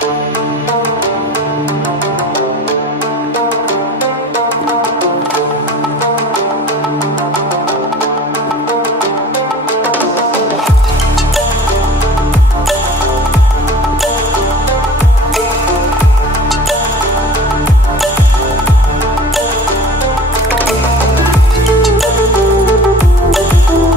Música